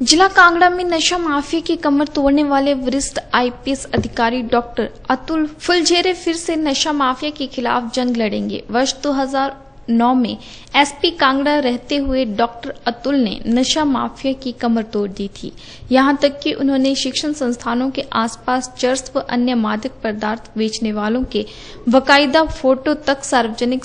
जिला कांगड़ा में नशा माफिया की कमर तोड़ने वाले वरिष्ठ आईपीएस अधिकारी डॉक्टर अतुल फुलझेरे फिर से नशा माफिया के खिलाफ जंग लड़ेंगे। वर्ष 2009 में एसपी कांगड़ा रहते हुए डॉक्टर अतुल ने नशा माफिया की कमर तोड़ दी थी। यहाँ तक कि उन्होंने शिक्षण संस्थानों के आसपास चर्च व अन्य मादक पदार्थ बेचने वालों के बकायदा फ़ोटो तक सार्वजनिक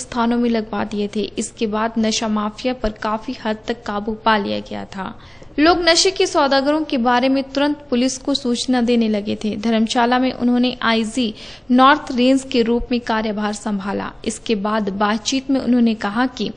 स्थानों में लगवा दिए थे। इसके बाद नशा माफिया पर काफ़ी हद तक काबू पा लिया गया था। लोग नशे के सौदागरों के बारे में तुरंत पुलिस को सूचना देने लगे थे। धर्मशाला में उन्होंने आईजी नॉर्थ रेंज के रूप में कार्यभार संभाला। इसके बाद बातचीत में उन्होंने कहा कि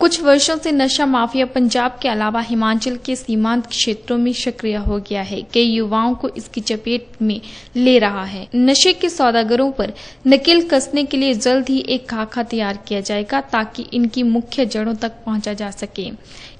कुछ वर्षों से नशा माफिया पंजाब के अलावा हिमाचल के सीमांत क्षेत्रों में सक्रिय हो गया है। कई युवाओं को इसकी चपेट में ले रहा है। नशे के सौदागरों पर नकेल कसने के लिए जल्द ही एक खाका तैयार किया जाएगा ताकि इनकी मुख्य जड़ों तक पहुँचा जा सके।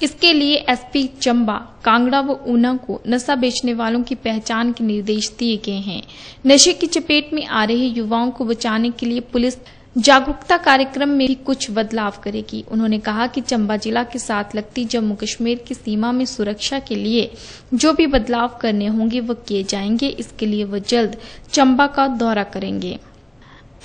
इसके लिए एसपी चंबा, कांगड़ा व ऊना को नशा बेचने वालों की पहचान के निर्देश दिए गए हैं। नशे की चपेट में आ रहे युवाओं को बचाने के लिए पुलिस जागरूकता कार्यक्रम में भी कुछ बदलाव करेगी। उन्होंने कहा कि चंबा जिला के साथ लगती जम्मू कश्मीर की सीमा में सुरक्षा के लिए जो भी बदलाव करने होंगे वह किए जाएँगे। इसके लिए वह जल्द चंबा का दौरा करेंगे।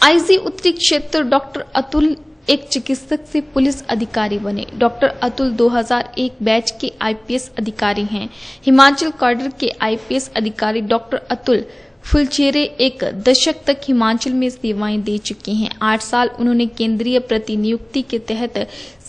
आईजी उत्तरी क्षेत्र डॉक्टर अतुल, एक चिकित्सक से पुलिस अधिकारी बने। डॉक्टर अतुल 2001 बैच के आईपीएस अधिकारी हैं। हिमाचल कॉर्डर के आईपीएस अधिकारी डॉक्टर अतुल फुलचेरे एक दशक तक हिमाचल में सेवाएँ दे चुके हैं। आठ साल उन्होंने केंद्रीय प्रतिनियुक्ति के तहत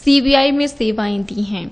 सीबीआई में सेवाएँ दी हैं।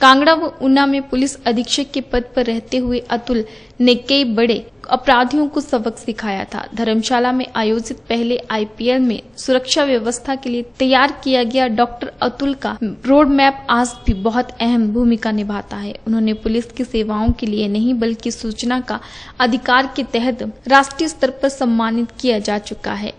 कांगड़ा व ऊना में पुलिस अधीक्षक के पद पर रहते हुए अतुल ने कई बड़े अपराधियों को सबक सिखाया था। धर्मशाला में आयोजित पहले आईपीएल में सुरक्षा व्यवस्था के लिए तैयार किया गया डॉक्टर अतुल का रोड मैप आज भी बहुत अहम भूमिका निभाता है। उन्होंने पुलिस की सेवाओं के लिए नहीं, बल्कि सूचना का अधिकार के तहत राष्ट्रीय स्तर पर सम्मानित किया जा चुका है।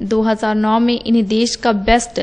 2009 में इन्हें देश का बेस्ट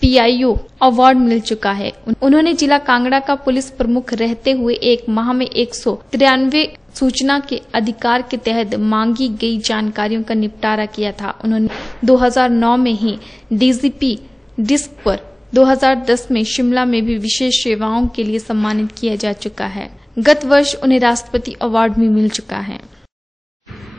पीआईओ अवार्ड मिल चुका है। उन्होंने जिला कांगड़ा का पुलिस प्रमुख रहते हुए एक माह में एक सौ तिरानवे सूचना के अधिकार के तहत मांगी गई जानकारियों का निपटारा किया था। उन्होंने 2009 में ही डीजीपी डिस्क पर 2010 में शिमला में भी विशेष सेवाओं के लिए सम्मानित किया जा चुका है। गत वर्ष उन्हें राष्ट्रपति अवार्ड भी मिल चुका है।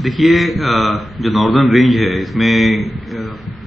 देखिए जो नॉर्दर्न रेंज है, इसमें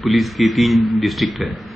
पुलिस की तीन डिस्ट्रिक्ट है।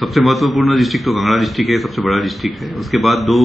सबसे महत्वपूर्ण डिस्ट्रिक्ट तो कांगड़ा डिस्ट्रिक्ट है, सबसे बड़ा डिस्ट्रिक्ट है। उसके बाद दो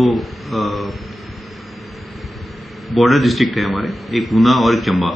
बॉर्डर डिस्ट्रिक्ट है हमारे, एक ऊना और एक चंबा।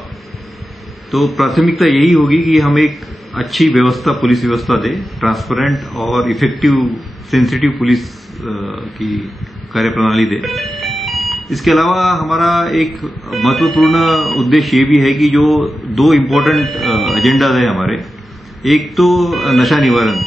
तो प्राथमिकता यही होगी कि हम एक अच्छी व्यवस्था, पुलिस व्यवस्था दें ट्रांसपेरेंट और इफ़ेक्टिव सेंसिटिव पुलिस की कार्यप्रणाली दे। इसके अलावा हमारा एक महत्वपूर्ण उद्देश्य ये भी है कि जो दो इम्पोर्टेंट एजेंडा है हमारे, एक तो नशा निवारण।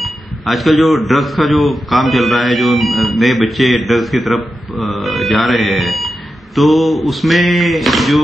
आजकल जो ड्रग्स का जो काम चल रहा है, जो नए बच्चे ड्रग्स की तरफ़ जा रहे हैं तो उसमें जो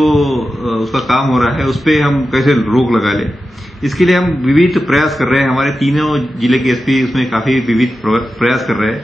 उसका काम हो रहा है, उस पर हम कैसे रोक लगा ले? इसके लिए हम विविध प्रयास कर रहे हैं। हमारे तीनों ज़िले के एसपी उसमें काफ़ी विविध प्रयास कर रहे हैं।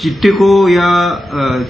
चिट्टे को या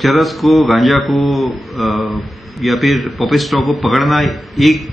चरस को, गांजा को या फिर पॉपिस्ट्रॉ को पकड़ना एक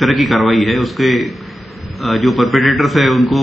तरह की कार्रवाई है। उसके जो परपेटेटर्स है, उनको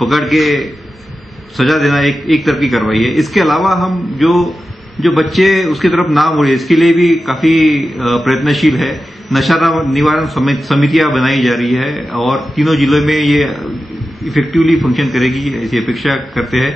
पकड़ के सजा देना एक एक तरफ़ की कार्रवाई है। इसके अलावा हम जो जो बच्चे उसकी तरफ़ ना मुड़े इसके लिए भी काफ़ी प्रयत्नशील है। नशा निवारण समितियाँ बनाई जा रही है और तीनों जिलों में ये इफेक्टिवली फ़ंक्शन करेगी, ऐसी अपेक्षा करते हैं।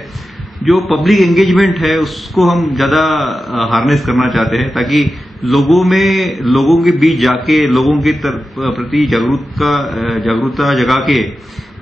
जो पब्लिक एंगेजमेंट है, उसको हम ज़्यादा हार्नेस करना चाहते हैं, ताकि लोगों में, लोगों के बीच जाके, लोगों के प्रति जागरूकता जागरूकता जगा के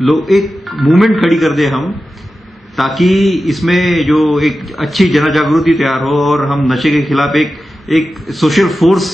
लोग एक मूवमेंट खड़ी कर दे हम, ताकि इसमें जो एक अच्छी जन जागृति तैयार हो और हम नशे के खिलाफ एक एक सोशल फोर्स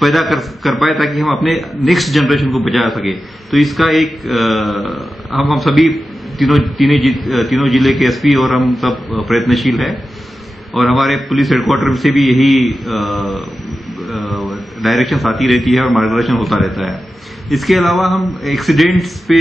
पैदा कर कर पाए ताकि हम अपने नेक्स्ट जनरेशन को बचा सके। तो इसका एक आ, हम हम सभी तीनों तीनों तीनों ज़िले के एसपी और हम सब प्रयत्नशील है। और हमारे पुलिस हेडक्वार्टर से भी यही डायरेक्शन आती रहती है और मार्गदर्शन होता रहता है। इसके अलावा हम एक्सीडेंट्स पे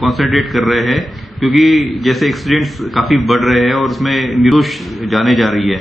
कॉन्सेंट्रेट कर रहे हैं क्योंकि जैसे एक्सीडेंट्स काफ़ी बढ़ रहे हैं और उसमें निर्दोष जाने जा रही है।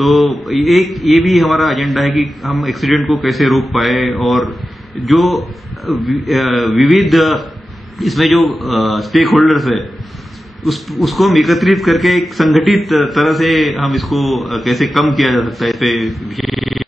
तो एक, ये भी हमारा एजेंडा है कि हम एक्सीडेंट को कैसे रोक पाए और जो विविध, इसमें जो स्टेक होल्डर्स है, उस, उसको हम एकत्रित करके एक संगठित तरह से हम इसको कैसे कम किया जा सकता है, इस पे विशेष